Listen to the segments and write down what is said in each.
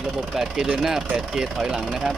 8เกียร์เดินหน้า8เกียร์ถอยหลังนะครับ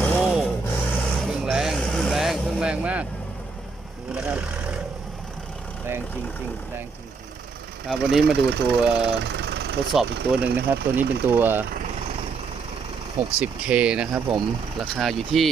โอ้เครื่องแรงเครื่องแรงเครื่องแรงมาก ดูนะครับ แรงจริงๆ แรงจริงๆครับวันนี้มาดูตัวทดสอบอีกตัวหนึ่งนะครับ ตัวนี้เป็นตัว 60K นะครับผม ราคาอยู่ที่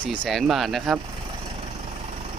4 0 0 0 0 บาทนะครับ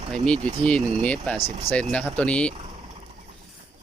ใบมีดอยู่ที่1เมตร80 เซนนะครับ ตัวนี้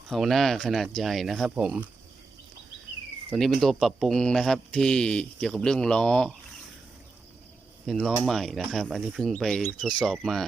เฮาหน้าขนาดใหญ่นะครับผม ตัวนี้เป็นตัวปรับปรุงนะครับที่เกี่ยวกับเรื่องล้อ เป็นล้อใหม่นะครับ อันนี้เพิ่งไปทดสอบมา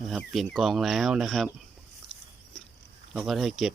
นะครับ เปลี่ยนกองแล้วนะครับ เราก็ได้เก็บ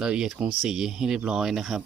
รายละเอียดของสีให้เรียบร้อยนะครับ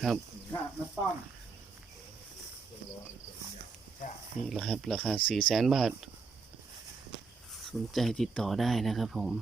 ครับ น้ำต้อมนี่แหละครับ ราคาสี่แสนบาท สนใจติดต่อได้นะครับผม